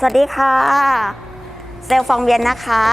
สวัสดีค่ะ เซลฟองเบียนนะคะ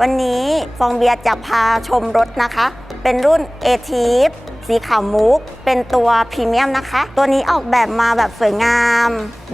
วันนี้ฟองเบียร์จะพาชมรถนะคะ เป็นรุ่น a t i p สีขาวมุก เป็นตัวพรีเมียมนะคะ ตัวนี้ออกแบบมาแบบสวยงาม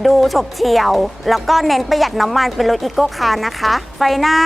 ดูฉบเฉี่ยว แล้วก็เน้นประหยัดน้ำมันเป็นรถอีโก้คาร์นะคะ ไฟหน้า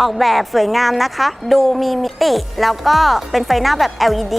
ออกแบบสวยงามนะคะ ดูมีมิติ แล้วก็เป็นไฟหน้าแบบ LED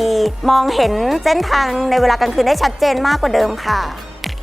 มองเห็นเส้นทางในเวลากลางคืนได้ชัดเจนมากกว่าเดิมค่ะ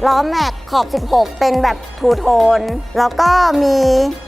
ล้อแม็กขอบ 16 เป็นแบบทูโทน แล้วก็มี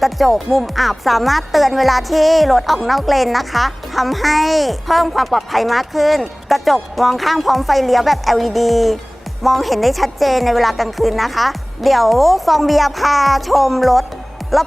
กระจกมุมอับสามารถเตือนเวลาที่รถออกนอกเลนนะคะทำให้เพิ่มความปลอดภัยมากขึ้น กระจกมองข้างพร้อมไฟเลี้ยวแบบ LED มองเห็นได้ชัดเจนในเวลากลางคืนนะคะ เดี๋ยวฟองเบียร์พาชมรถ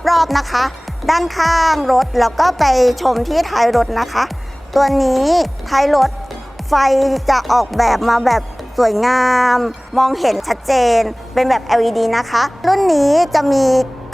รอบๆนะคะ ด้านข้างรถแล้วก็ไปชมที่ท้ายรถนะคะ ตัวนี้ท้ายรถไฟจะออกแบบมาแบบ สวยงาม มองเห็นชัดเจน เป็นแบบ LED นะคะ รุ่นนี้จะมี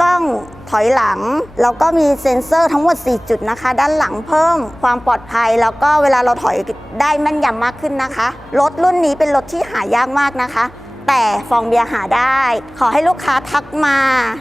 กล้องถอยหลัง แล้วก็มีเซ็นเซอร์ทั้งหมด 4 จุดนะคะ ด้านหลังเพิ่มความปลอดภัย แล้วก็เวลาเราถอยได้แม่นยำมากขึ้นนะคะ รถรุ่นนี้เป็นรถที่หายากมากนะคะแต่ฟองเบียร์หาได้ ขอให้ลูกค้าทักมา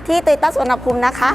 ที่ตุยต้าสวนภูมินะคะ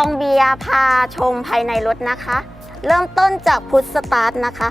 องเบียร์พาชมภายในรถนะคะ เริ่มต้นจากพุทสตาร์ทนะคะ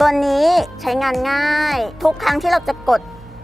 ตัวนี้ใช้งานง่าย ทุกครั้งที่เราจะกด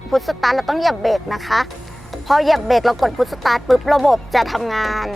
พุทสตาร์ทเราต้องเหยียบเบรกนะคะ พอเหยียบเบรกเรากดพุทสตาร์ทปุ๊บระบบจะทำงาน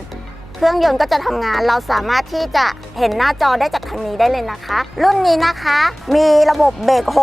เครื่องยนต์ก็จะทำงาน เราสามารถที่จะเห็นหน้าจอได้จากทางนี้ได้เลยนะคะ รุ่นนี้นะคะ มีระบบเบรกโฮ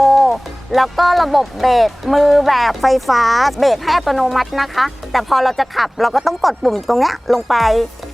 แล้วก็ระบบเบรกมือแบบไฟฟ้าเบรกให้อัตโนมัตินะคะ แต่พอเราจะขับเราก็ต้องกดปุ่มตรงเนี้ยลงไป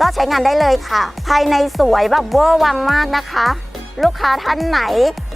ก็ใช้งานได้เลยค่ะ ภายในสวยแบบเวอร์วังมากนะคะ ลูกค้าท่านไหน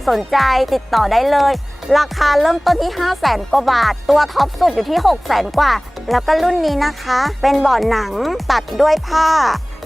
สนใจติดต่อได้เลย ราคาเริ่มต้นที่ 5 0 0แสนกว่าบาท ตัวท็อปสุดอยู่ที่ 6 0แสนกว่า แล้วก็รุ่นนี้นะคะ เป็นเบาะหนังตัดด้วยผ้า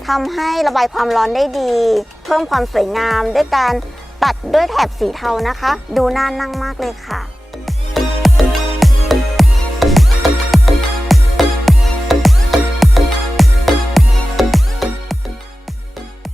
ทำให้ระบายความร้อนได้ดี เพิ่มความสวยงามด้วยการ ตัดด้วยแถบสีเทานะคะ ดูน่านั่งมากเลยค่ะ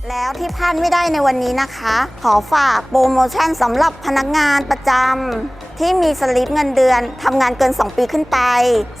แล้วที่พลาดไม่ได้ในวันนี้นะคะ ขอฝากโปรโมชั่นสำหรับพนักงานประจำที่มีสลิปเงินเดือนทำงานเกิน 2 ปีขึ้นไป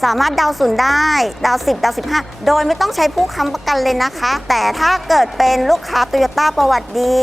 สามารถดาวศูนย์ได้ ดาว10 ดาว 15 โดยไม่ต้องใช้ผู้ค้ำประกันเลยนะคะ แต่ถ้าเกิดเป็นลูกค้าโตโยต้าประวัติดี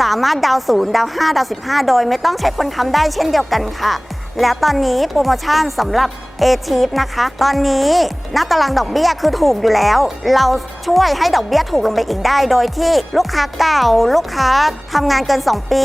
สามารถดาวศูนย์ดาวน์5ดาวน์15โดย ไม่ต้องใช้คนค้ำได้เช่นเดียวกันค่ะ แล้วตอนนี้โปรโมชั่นสำหรับ a t i p นะคะ ตอนนี้หน้าตารางดอกเบี้ยคือถูกอยู่แล้ว เราช่วยให้ดอกเบี้ยถูกลงไปอีกได้ โดยที่ลูกค้าเก่า ลูกค้าทำงานเกิน 2 ปี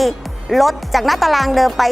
ลดจากหน้าตารางเดิมไป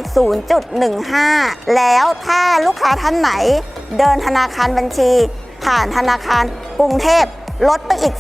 0.15 แล้วถ้าลูกค้าท่านไหน เดินธนาคารบัญชี ผ่านธนาคารกรุงเทพลดไปอีก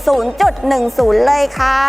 0.10 เลยค่ะ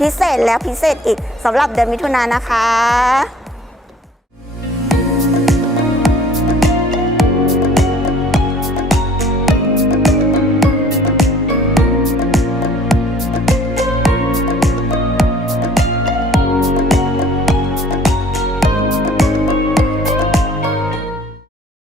พิเศษแล้วพิเศษอีกสำหรับเดือนมิถุนายนนะคะ